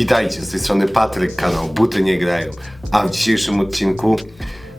Witajcie, z tej strony Patryk, kanał Buty Nie Grają. A w dzisiejszym odcinku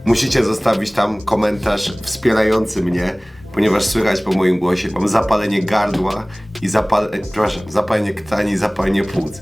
musicie zostawić tam komentarz wspierający mnie, ponieważ słychać po moim głosie, mam zapalenie gardła i zapal... e, przepraszam, zapalenie krtani i zapalenie płuc.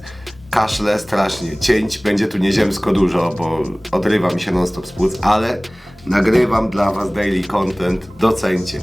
Kaszle strasznie, cięć będzie tu nieziemsko dużo, bo odrywa mi się non stop z płuc, ale nagrywam dla was daily content, docencie.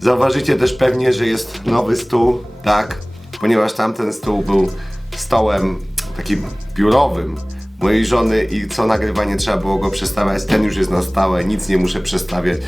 Zauważycie też pewnie, że jest nowy stół, tak? Ponieważ tamten stół był stołem takim biurowym mojej żony i co nagrywanie trzeba było go przestawiać. Ten już jest na stałe, nic nie muszę przestawiać,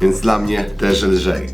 więc dla mnie też lżej.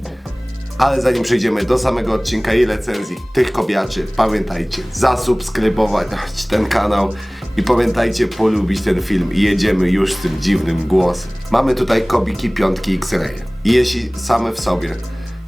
Ale zanim przejdziemy do samego odcinka i recenzji tych kobiaczy, pamiętajcie zasubskrybować ten kanał i pamiętajcie polubić ten film i jedziemy już z tym dziwnym głosem. Mamy tutaj kobiki piątki X-Ray. I jeśli same w sobie,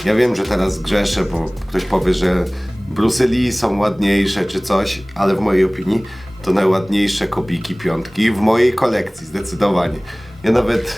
ja wiem, że teraz grzeszę, bo ktoś powie, że Bruce Lee są ładniejsze czy coś, ale w mojej opinii to najładniejsze kobiki piątki w mojej kolekcji, zdecydowanie. Ja nawet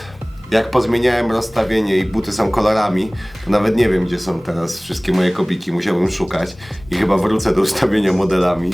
jak pozmieniałem rozstawienie i buty są kolorami, to nawet nie wiem, gdzie są teraz wszystkie moje kobiki, musiałbym szukać i chyba wrócę do ustawienia modelami,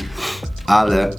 ale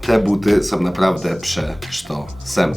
te buty są naprawdę przesztosem.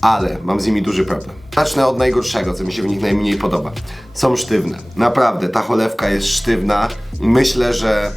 Ale mam z nimi duży problem. Zacznę od najgorszego, co mi się w nich najmniej podoba. Są sztywne. Naprawdę, ta cholewka jest sztywna myślę, że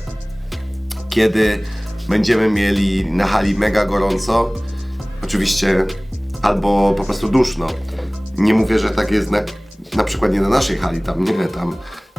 kiedy będziemy mieli na hali mega gorąco, oczywiście albo po prostu duszno. Nie mówię, że tak jest na, na przykład nie na naszej hali, tam nie, tam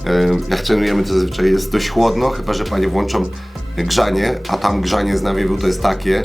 e, jak trenujemy to zazwyczaj jest dość chłodno, chyba że panie włączą grzanie, a tam grzanie z nawiewu to jest takie,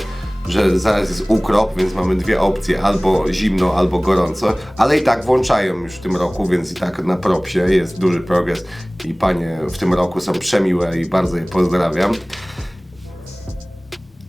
że zaraz jest ukrop, więc mamy dwie opcje, albo zimno, albo gorąco, ale i tak włączają już w tym roku, więc i tak na propsie jest duży progres i panie w tym roku są przemiłe i bardzo je pozdrawiam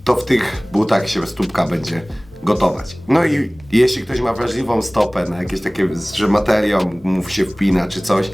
to w tych butach się stópka będzie gotować. No i jeśli ktoś ma wrażliwą stopę na jakieś takie, że materiał mu się wpina czy coś,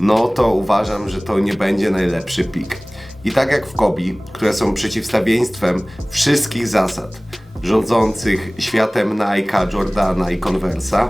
no to uważam, że to nie będzie najlepszy pik. I tak jak w Kobi, które są przeciwstawieństwem wszystkich zasad rządzących światem Nike'a, Jordana i Conversa,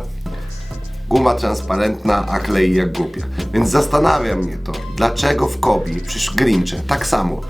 Guma transparentna, a klei jak głupia. Więc zastanawia mnie to, dlaczego w Kobi, przecież Grincze, tak samo,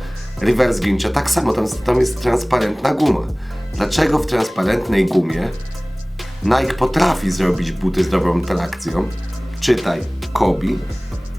Reverse Grincze, tak samo, tam, tam jest transparentna guma. Dlaczego w transparentnej gumie Nike potrafi zrobić buty z dobrą trakcją, czytaj Kobi,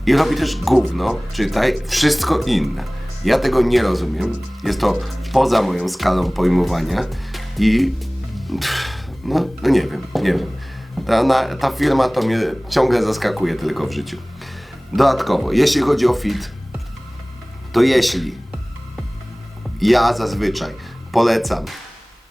i robi też gówno, czytaj wszystko inne. Ja tego nie rozumiem, jest to poza moją skalą pojmowania i no, no nie wiem, nie wiem. Ta, na, ta firma to mnie ciągle zaskakuje tylko w życiu. Dodatkowo, jeśli chodzi o fit, to jeśli ja zazwyczaj polecam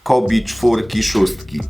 Kobi czwórki, szóstki,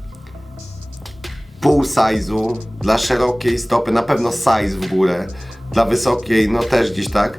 pół size'u, dla szerokiej stopy, na pewno size w górę, dla wysokiej, no też gdzieś tak,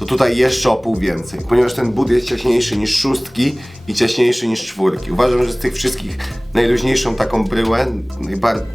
to tutaj jeszcze o pół więcej, ponieważ ten but jest ciaśniejszy niż szóstki i ciaśniejszy niż czwórki. Uważam, że z tych wszystkich najluźniejszą taką bryłę,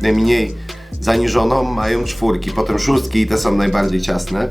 najmniej zaniżoną mają czwórki, potem szóstki i te są najbardziej ciasne.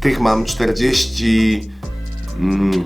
Tych mam 40... Mm,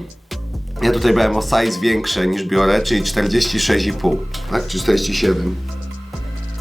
ja tutaj brałem o size większe niż biorę, czyli 46,5, tak? Czy 47?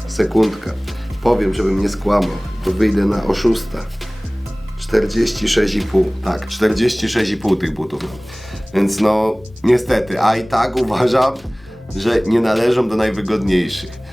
Sekundka. Powiem, żebym nie skłamał, to wyjdę na oszusta. 46,5. Tak, 46,5 tych butów. Więc no, niestety, a i tak uważam, że nie należą do najwygodniejszych.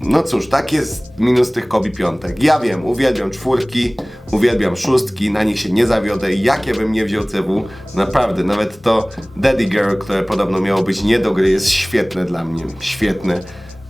No cóż, tak jest minus tych kobi piątek. Ja wiem, uwielbiam czwórki, uwielbiam szóstki, na nich się nie zawiodę. Jak ja bym nie wziął CW, naprawdę, nawet to Daddy Girl, które podobno miało być nie do gry, jest świetne dla mnie, świetne.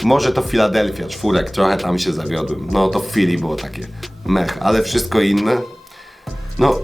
Może to Philadelphia, czwórek, trochę tam się zawiodłem. No to w Philly było takie mech, ale wszystko inne, no,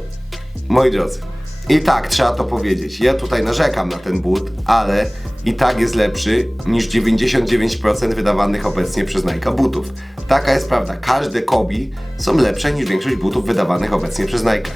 moi drodzy, i tak trzeba to powiedzieć. Ja tutaj narzekam na ten but, ale i tak jest lepszy niż 99% wydawanych obecnie przez Nike butów. Taka jest prawda. Każde Kobi są lepsze niż większość butów wydawanych obecnie przez Nike.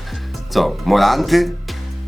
Co? Moranty?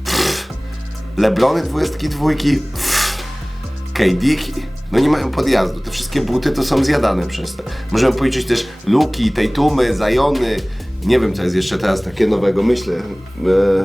Pff. Lebrony 22? Pff. KD? No nie mają podjazdu. Te wszystkie buty to są zjadane przez to. Możemy policzyć też Luki, Tatumy, Zajony. Nie wiem co jest jeszcze teraz takie nowego, myślę. Eee,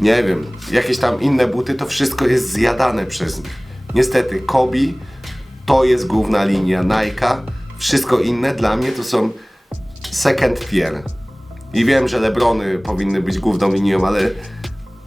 nie wiem, jakieś tam inne buty, to wszystko jest zjadane przez nich. Niestety, Kobi to jest główna linia Nike'a. Wszystko inne dla mnie to są second tier. I wiem, że Lebrony powinny być główną linią, ale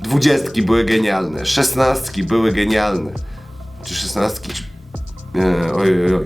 Dwudziestki były genialne, szesnastki były genialne. Czy szesnastki, czy... Nie, oj, oj, oj.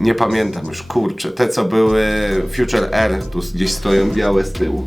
Nie pamiętam już, kurczę. Te co były Future R, tu gdzieś stoją białe z tyłu.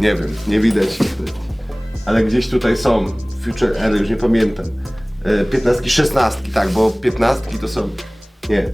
Nie wiem, nie widać niestety. Ale gdzieś tutaj są. Future R, już nie pamiętam. E, Piętnastki, szesnastki, tak, bo piętnastki to są... Nie,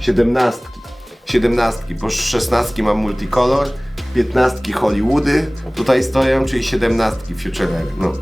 siedemnastki. Siedemnastki, bo szesnastki mam multicolor, piętnastki Hollywoody tutaj stoją, czyli siedemnastki Future R, no.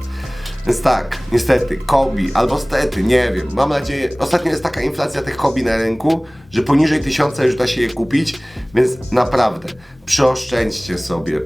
Więc tak, niestety, Kobi, albo stety, nie wiem. Mam nadzieję, ostatnio jest taka inflacja tych Kobi na rynku, że poniżej tysiąca już da się je kupić, więc naprawdę, przyoszczędźcie sobie,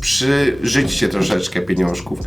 przyżyćcie troszeczkę pieniążków.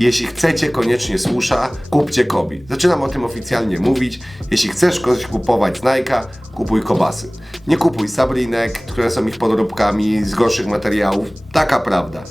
Jeśli chcecie koniecznie susza, kupcie Kobi. Zaczynam o tym oficjalnie mówić. Jeśli chcesz coś kupować z Nike'a, kupuj kobasy. Nie kupuj Sabrinek, które są ich podróbkami z gorszych materiałów. Taka prawda.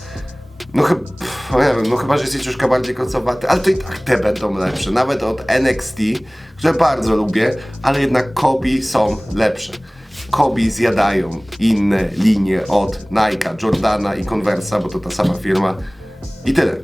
No chyba, nie wiem, no chyba, że jesteś troszkę bardziej kocowaty, ale to i tak te będą lepsze. Nawet od NXT, które bardzo lubię, ale jednak Kobi są lepsze. Kobi zjadają inne linie od Nike'a, Jordana i Conversa, bo to ta sama firma. I tyle.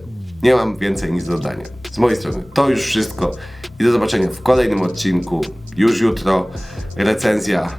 Nie mam więcej nic do dodania. Z mojej strony to już wszystko. I do zobaczenia w kolejnym odcinku. Już jutro recenzja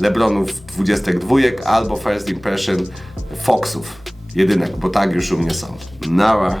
Lebronów 22 albo First Impression Foxów jedynek, bo tak już u mnie są. Nara.